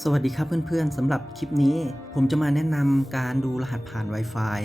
สวัสดีครับเพื่อนๆสำหรับคลิปนี้ ผมจะมาแนะนำการดูรหัสผ่าน Wi-Fi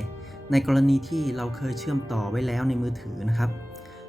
ในกรณีที่เราเคยเชื่อมต่อไว้แล้วในมือถือนะครับ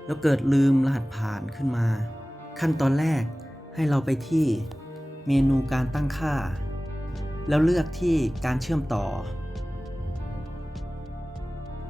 แล้วเกิดลืมรหัสผ่านขึ้นมา ขั้นตอนแรกให้เราไปที่เมนูการตั้งค่า แล้วเลือกที่การเชื่อมต่อ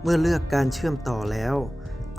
เมื่อเลือกการเชื่อมต่อแล้ว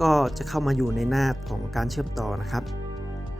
ก็จะเข้ามาอยู่ในหน้าของการเชื่อมต่อนะครับ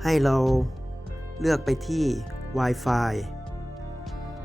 ให้เราเลือกไปที่ Wi-Fi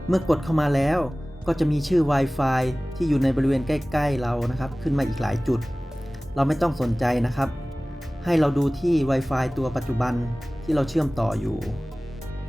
เมื่อกดเข้ามาแล้วก็จะมีชื่อ Wi-Fi ที่อยู่ในบริเวณใกล้ ๆ เรานะครับ ขึ้นมาอีกหลายจุด เราไม่ต้องสนใจนะครับ ให้เราดูที่ Wi-Fi ตัวปัจจุบันที่เราเชื่อมต่ออยู่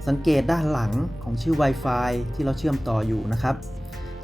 สังเกตด้านหลังของชื่อ Wi-Fi ที่เราเชื่อมต่ออยู่นะครับ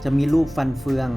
จะมีรูปฟันเฟือง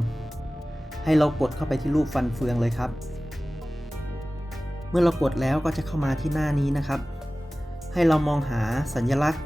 ให้เรากดเข้าไปที่รูปฟันเฟืองเลยครับ เมื่อเรากดแล้วก็จะเข้ามาที่หน้านี้นะครับ ให้เรามองหาสัญลักษณ์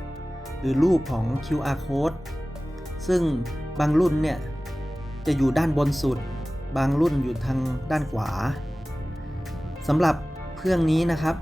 หรือรูปของ QR code ซึ่งบางรุ่นเนี่ยจะอยู่ด้านบนสุด บางรุ่นอยู่ทางด้านขวาสำหรับเครื่องนี้นะครับ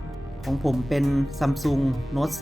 ของผมเป็น Samsung Note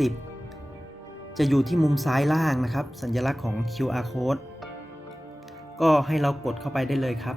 10 จะอยู่ที่มุมซ้ายล่างนะครับ สัญลักษณ์ของ QR code ก็ให้เรากดเข้าไปได้เลยครับ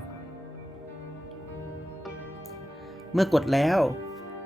เมื่อกดแล้ว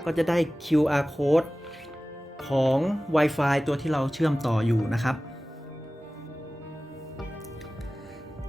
ก็จะได้ QR code ของ Wi-Fi ตัวที่เราเชื่อมต่ออยู่นะครับ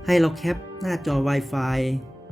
ให้เราแคปหน้าจอ Wi-Fi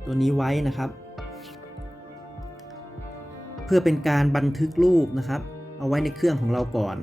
ตัวนี้ไว้นะครับ เพื่อเป็นการบันทึกรูปนะครับ เอาไว้ในเครื่องของเราก่อน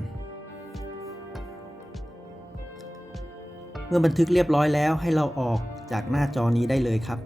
เมื่อบันทึกเรียบร้อยแล้วให้เราออกจากหน้าจอนี้ได้เลยครับ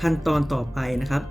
ขั้นตอนต่อไปนะครับ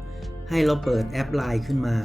ให้เราเปิดแอป Line ขึ้นมา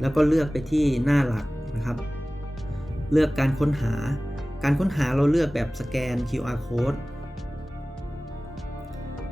แล้วก็เลือกไปที่หน้าหลักนะครับ เลือกการค้นหา การค้นหาเราเลือกแบบสแกน QR code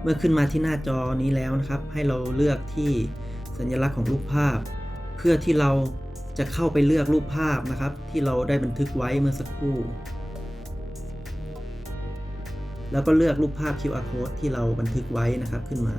เมื่อขึ้นมาที่หน้าจอนี้แล้วนะครับ ให้เราเลือกที่สัญลักษณ์ของรูปภาพ เพื่อที่เราจะเข้าไปเลือกรูปภาพนะครับ ที่เราได้บันทึกไว้เมื่อสักครู่ แล้วก็เลือกรูปภาพ QR code ที่เราบันทึกไว้นะครับขึ้นมา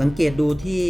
สังเกตดูที่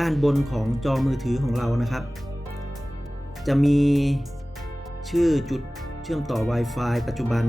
ด้านบนของจอมือถือของเรานะครับ จะมีชื่อจุดเชื่อมต่อ Wi-Fi ปัจจุบัน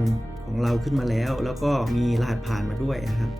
ของเราขึ้นมาแล้ว แล้วก็มีรหัสผ่านมาด้วยนะครับ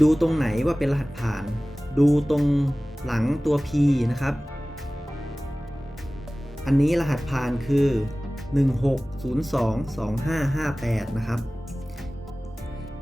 ดูตรงไหนว่าเป็นรหัสผ่าน ดูตรงหลังตัว P นะครับ อันนี้รหัสผ่านคือ 16022558 นะครับ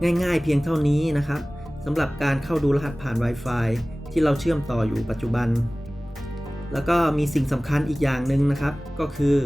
ง่ายๆเพียงเท่านี้นะครับสำหรับการเข้าดูรหัสผ่าน Wi-Fi ที่เราเชื่อมต่ออยู่ปัจจุบัน แล้วก็มีสิ่งสำคัญอีกอย่างหนึ่งนะครับ ก็คือ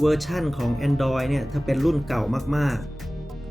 เวอร์ชั่นของ Android เนี่ย ถ้าเป็นรุ่นเก่ามาก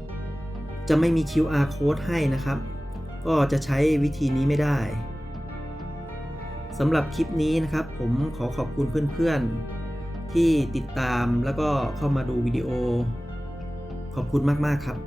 ๆ จะไม่มี QR code ให้นะครับ ก็จะใช้วิธีนี้ไม่ได้สำหรับคลิปนี้นะครับ ผมขอขอบคุณเพื่อนๆ ที่ติดตามแล้วก็เข้ามาดูวิดีโอ ขอบคุณมากๆครับ